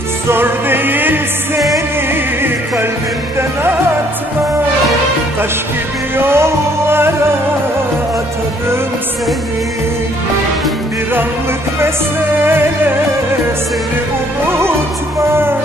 zor değil seni kalbimden atma. Taş gibi yollara atarım seni. Bir anlık mesele seni unutma.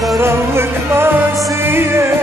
Karanlık maziye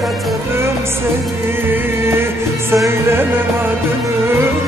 katarım seni. Söylemem adını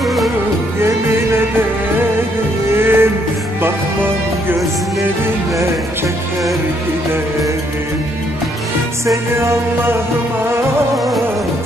Seni Allah'ıma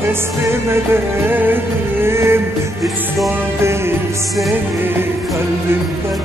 teslim ederim Hiç zor değil seni kalbimden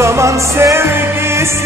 zaman sevgisiz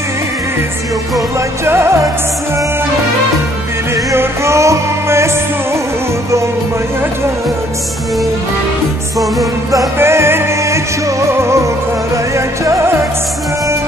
yok olacaksın. Biliyorum mesut olmayacaksın. Sonunda beni çok arayacaksın.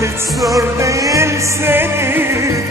Hiç zor değil seni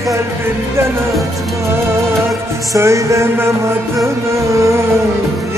kalbimden atmak. Söylemem adını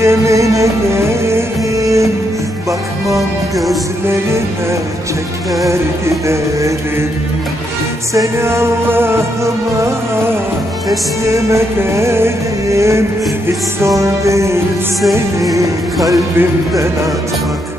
yemin ederim Bakmam gözlerine çeker giderim. Seni Allah'ıma teslim ederim. Hiç zor değil seni kalbimden atmak